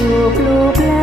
ลูบลูบล